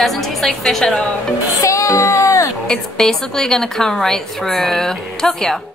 Doesn't taste like fish at all. Sam! It's basically gonna come right through Tokyo.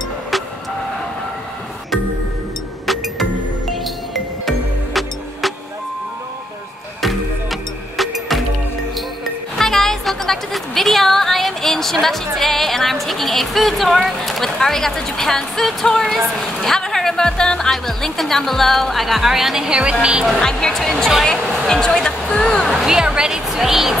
Back to this video. I am in Shimbashi today and I'm taking a food tour with Arigato Japan Food Tours. If you haven't heard about them, I will link them down below. I got Ariana here with me. I'm here to enjoy enjoy the food. We are ready to eat.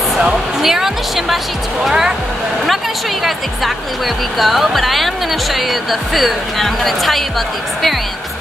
We are on the Shimbashi tour. I'm not going to show you guys exactly where we go, but I am going to show you the food and I'm going to tell you about the experience.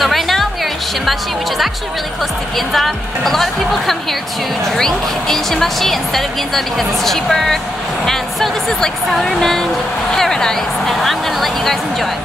So right now we are in Shimbashi, which is actually really close to Ginza. A lot of people come here to drink in Shimbashi instead of Ginza because it's cheaper. And so this is like salaryman paradise, and I'm gonna let you guys enjoy.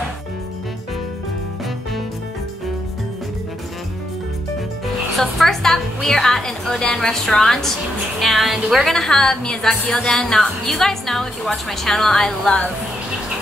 So first up, we are at an Oden restaurant, and we're gonna have Miyazaki Oden. Now, you guys know if you watch my channel, I love,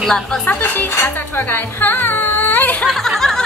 love. Oh, Satoshi, that's our tour guide. Hi!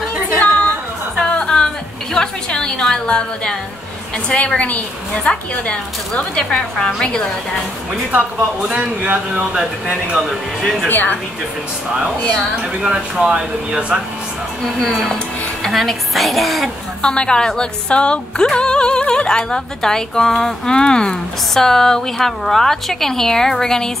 So, um, if you watch my channel, you know I love Oden. And today we're gonna eat Miyazaki Oden, which is a little bit different from regular Oden. When you talk about oden, you have to know that depending on the region, there's Yeah. really different styles. Yeah. And we're gonna try the Miyazaki style. Mm -hmm. And I'm excited. Oh my god, it looks so good. I love the daikon. Mmm. So we have raw chicken here. We're gonna eat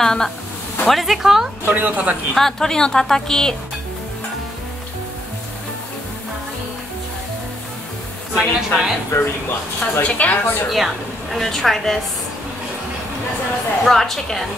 some, what is it called? Tori no tataki. Uh, tori no tataki. Am I gonna try it? Very much. Of the chicken? as- Yeah, I'm gonna try this raw chicken.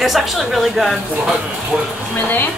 It's actually really good. Really?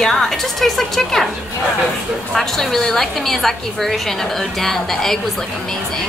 Yeah, it just tastes like chicken. I actually really like the Miyazaki version of Oden. The egg was like amazing.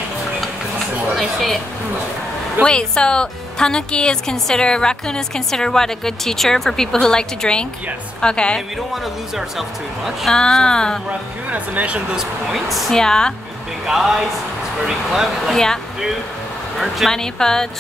I see. Mm. Wait, so Tanuki is considered, raccoon is considered what, a good teacher for people who like to drink? Yes. Okay. And we don't want to lose ourselves too much. Ah. So raccoon, as I mentioned, those points. Yeah, Big eyes. It's very clever. Like Yeah. Dude, merchant. money punch,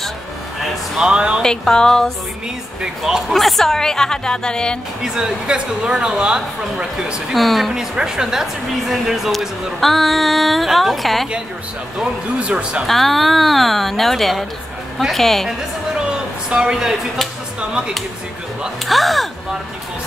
And smile. big balls. So he means big balls. Sorry, I had to add that in. He's a. You guys can learn a lot from raccoon. So if you go to a Japanese restaurant, that's the reason there's always a little. Uh, Now, oh, Don't okay. forget yourself. Don't lose yourself. Ah, noted. Okay. And there's a little story that if you touch the stomach, it gives you good luck. a lot of people.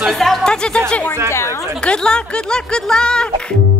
So Touch it, touch it. worn Exactly, down? exactly. Good luck, good luck, good luck.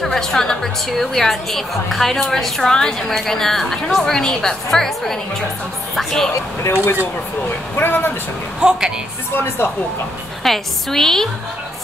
to restaurant number two. We are at a Hokkaido restaurant and we're gonna, I don't know what we're gonna eat, but first we're gonna drink some sake. And They always overflow it. これは何でしたっけ? Hoka desu. This one is the Hoka. Okay, sweet,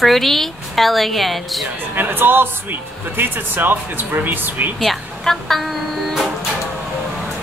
fruity, elegant. Yes, and it's all sweet. The taste itself is very sweet. Yeah.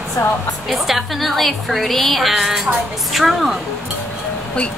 So it's definitely fruity and strong. Wait.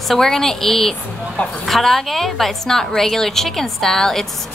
So we're gonna eat karaage, but it's not regular chicken style. It's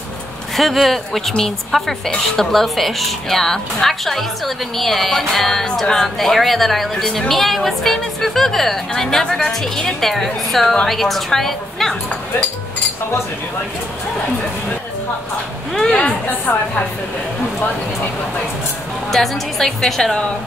fugu, which means pufferfish, the blowfish. Yeah. Actually, I used to live in Mie, and um, the area that I lived in in Mie was famous for fugu, and I never got to eat it there. So I get to try it now. How was it? You? That's how I've had food in London in England places. Doesn't taste like fish at all.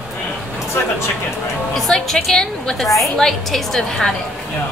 It's like a chicken, right? It's like chicken with a Right? slight taste of haddock. Yeah.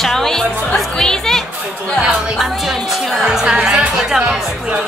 Shall we squeeze it? I'm doing two at a time. Double squeeze.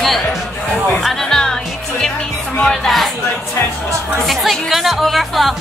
Good. I don't know. You can give me some more of that. It's like gonna overflow.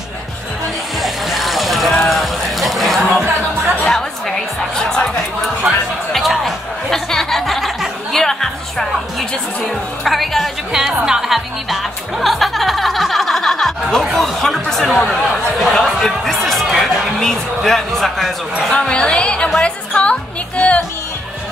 That was very sexual. I tried. You don't have to try. You just do. Arigato Japan's not having me back. Local is 100% ornament. Because if this is good, it means that izakaya is okay. Oh, really? And what is this called? Niku...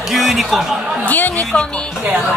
Gyunikomi. Gyunikomi.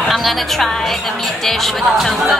I'm gonna try the meat dish with the tofu.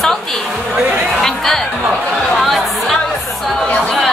Salty and good. Oh, it smells so good.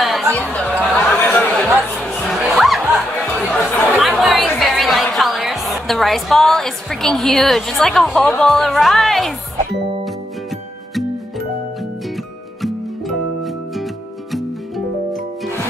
Rice ball is freaking huge. It's like a whole bowl of rice.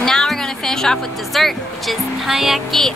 Now we're gonna finish off with dessert, which is taiyaki.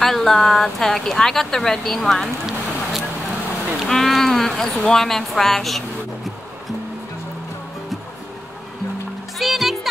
I love taiyaki. I got the red bean one. Mmm, it's warm and fresh. See you next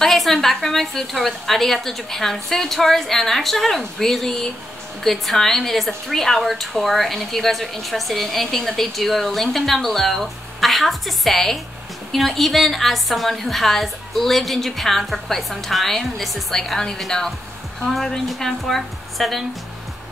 Okay, so I'm back from my food tour with Arigato Japan Food Tours, and I actually had a really good time. It is a three hour tour, and if you guys are interested in anything that they do, I will link them down below. I have to say, you know, even as someone who has lived in Japan for quite some time, this is like, I don't even know, how long have I been in Japan for? Seven?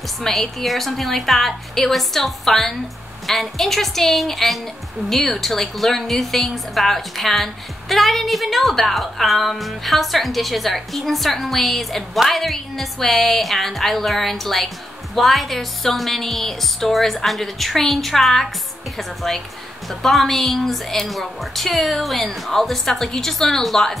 This is my eighth year or something like that. It was still fun and interesting and new to like learn new things about Japan that I didn't even know about. Um, how certain dishes are eaten certain ways and why they're eaten this way. And I learned like why there's so many stores under the train tracks because of like the bombings in World War II and all this stuff. Like you just learn a lot of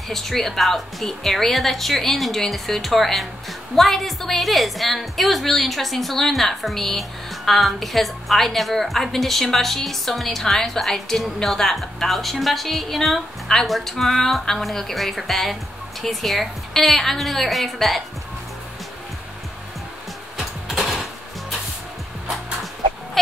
history about the area that you're in and doing the food tour and why it is the way it is. And it was really interesting to learn that for me um, because I never, I've been to Shimbashi so many times, but I didn't know that about Shimbashi, you know? I work tomorrow. I'm gonna go get ready for bed. He's here. Anyway, I'm gonna go get ready for bed.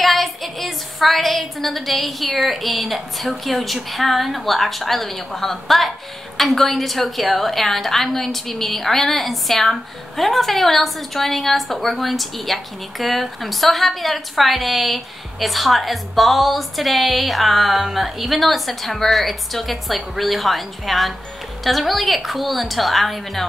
Hey guys, it is Friday. It's another day here in Tokyo, Japan. Well, actually, I live in Yokohama, but I'm going to Tokyo and I'm going to be meeting Ariana and Sam. I don't know if anyone else is joining us, but we're going to eat yakiniku. I'm so happy that it's Friday. It's hot as balls today. Um, even though it's September, it still gets like really hot in Japan. Doesn't really get cool until, I don't even know,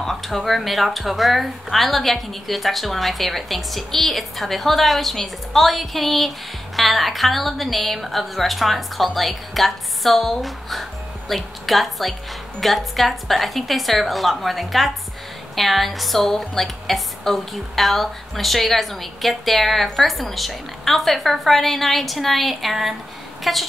October, mid-October. I love yakiniku. It's actually one of my favorite things to eat. It's tabe hodai, which means it's all you can eat. And I kind of love the name of the restaurant. It's called like Gatso, like guts, like guts guts. But I think they serve a lot more than guts. And soul, like S-O-U-L. I'm gonna show you guys when we get there. First, I'm gonna show you my outfit for Friday night tonight and catch a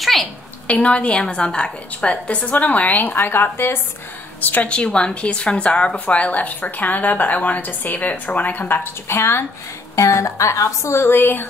train. Ignore the Amazon package, but this is what I'm wearing. I got this stretchy one piece from Zara before I left for Canada, but I wanted to save it for when I come back to Japan. And I absolutely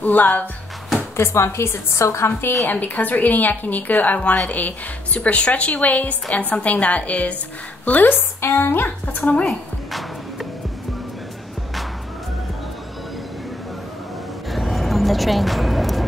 love this one piece. It's so comfy, and because we're eating yakiniku, I wanted a super stretchy waist and something that is loose, and yeah, that's what I'm wearing. On the train,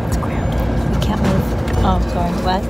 it's grounded. We can't move. Oh, sorry, what?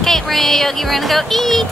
Okay, Maria Yogi, we're gonna go eat.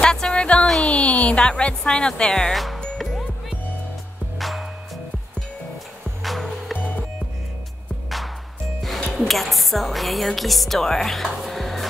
That's where we're going. That red sign up there. Getso Yogi store.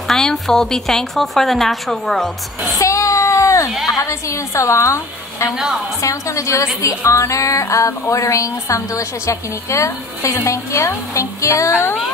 I am full. Be thankful for the natural world. Sam! I haven't seen you in so long. And know. Sam's gonna do us the honor of ordering some delicious yakiniku. Please and thank you. Thank you.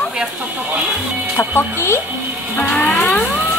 We have tteokbokki Tteokbokki.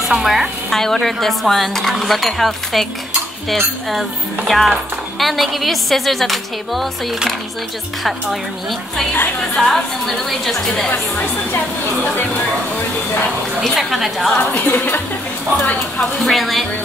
somewhere. I ordered this one. Look at how thick this is. Yeah. And they give you scissors at the table so you can easily just cut all your meat. So you pick this up and literally just do this. These are kind of dull. Grill it. We're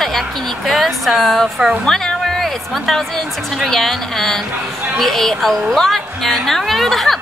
At yakiniku, so for one hour it's 1,600 yen and we ate a lot and now we're gonna go to the hub.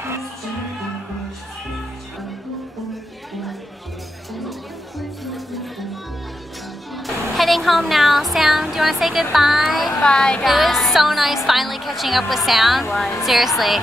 Heading home now. Sam, do you want to say goodbye? Bye, It was so nice finally catching up with Sam. Seriously.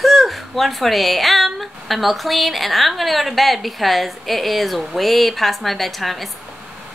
Whew, 1.40 a.m. I'm all clean and I'm gonna go to bed because it is way past my bedtime. It's,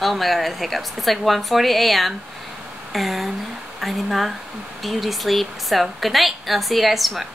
oh my god, I have hiccups. It's like 1.40 a.m. and I need my beauty sleep. So good night and I'll see you guys tomorrow.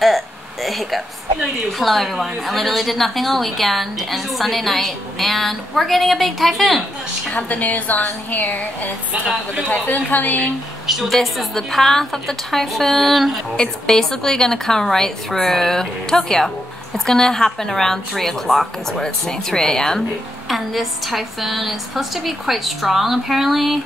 Uh. hiccups. Hello everyone. I literally did nothing all weekend and it's Sunday night and we're getting a big typhoon. I have the news on here it's talking about the typhoon coming. This is the path of the typhoon. It's basically gonna come right through Tokyo. It's gonna happen around 3 o'clock is what it's saying, 3 a.m. And this typhoon is supposed to be quite strong apparently.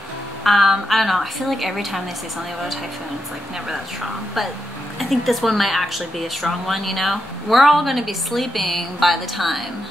Um, I don't know, I feel like every time they say something about a typhoon, it's like never that strong. But I think this one might actually be a strong one, you know? We're all gonna be sleeping by the time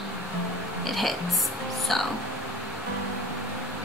it hits, so.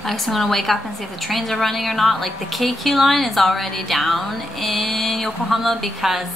I guess I'm gonna wake up and see if the trains are running or not. Like the KQ line is already down in Yokohama because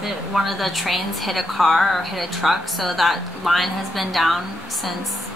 the, one of the trains hit a car or hit a truck, so that line has been down since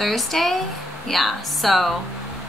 Thursday. Yeah, so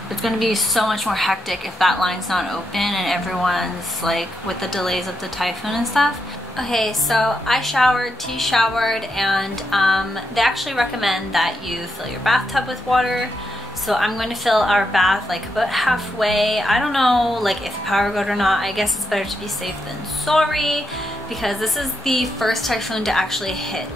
it's going to be so much more hectic if that line's not open and everyone's like with the delays of the typhoon and stuff. Okay, so I showered, T showered, and um, they actually recommend that you fill your bathtub with water. So I'm going to fill our bath like about halfway. I don't know like if the power goes or not. I guess it's better to be safe than sorry because this is the first typhoon to actually hit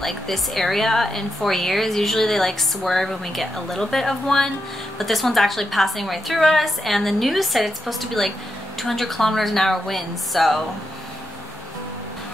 like this area in four years. Usually they like swerve when we get a little bit of one, but this one's actually passing right through us and the news said it's supposed to be like 200 kilometers an hour winds, so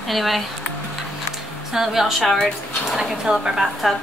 anyway, so now that we all showered, I can fill up our bathtub.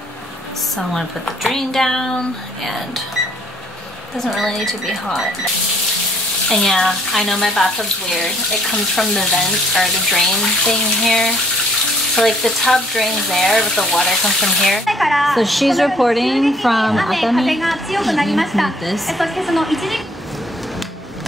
So I'm gonna put the drain down and it doesn't really need to be hot. And yeah, I know my bathtub's weird. It comes from the vent or the drain thing here. So like the tub drains there, but the water comes from here. So she's reporting from Atami. This. Eh,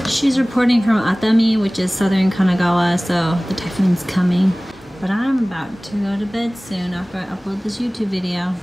she's reporting from Atami, which is southern Kanagawa, so the typhoon's coming. But I'm about to go to bed soon after I upload this YouTube video.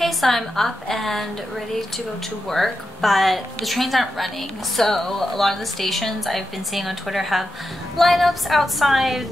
Okay, so I'm up and ready to go to work, but the trains aren't running. So a lot of the stations I've been seeing on Twitter have lineups outside.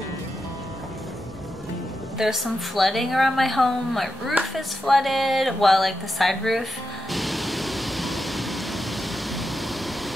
There's some flooding around my home. My roof is flooded, well, like the side roof.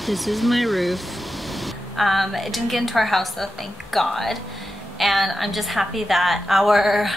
This is my roof. Um, it didn't get into our house though, thank God. And I'm just happy that our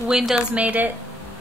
windows made it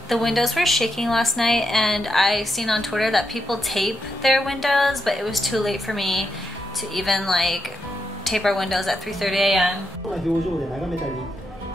the windows were shaking last night and I seen on Twitter that people tape their windows but it was too late for me to even like tape our windows at 3.30 a.m. な表情で眺めたり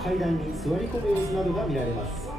階段に座り込む様子などが見られます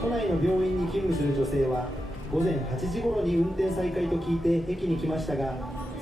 都内の病院に勤務する女性は午前8時頃に運転再開と聞いて駅に来ましたが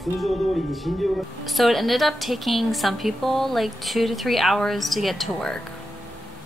通常通りに診療が So it ended up taking some people like two to three hours to get to work.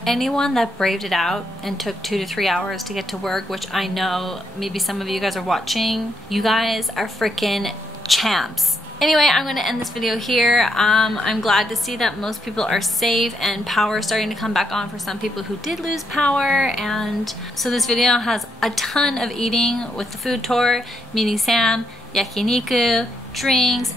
Anyone that braved it out and took two to three hours to get to work, which I know maybe some of you guys are watching, you guys are freaking champs. Anyway, I'm to end this video here. Um, I'm glad to see that most people are safe and power is starting to come back on for some people who did lose power. And so this video has a ton of eating with the food tour, meeting Sam, yakiniku, drinks,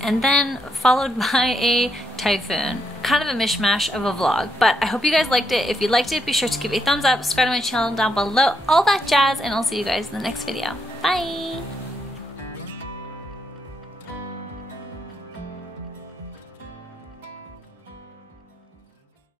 and then followed by a typhoon. Kind of a mishmash of a vlog, but I hope you guys liked it. If you liked it, be sure to give a thumbs up, subscribe to my channel down below, all that jazz, and I'll see you guys in the next video. Bye!